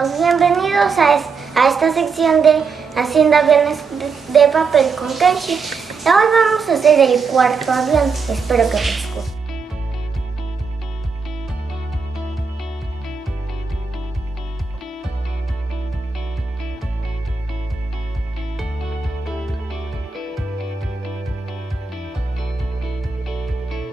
bienvenidos a, es- a esta sección de Haciendo aviones de, papel con Kenshi. Hoy vamos a hacer el cuarto avión, espero que les guste.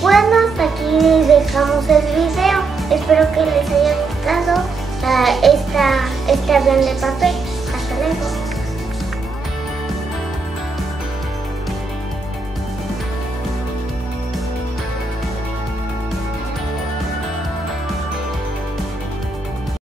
Bueno, hasta aquí dejamos el video. Espero que les haya gustado ah, esta, este avión de papel. Hasta luego.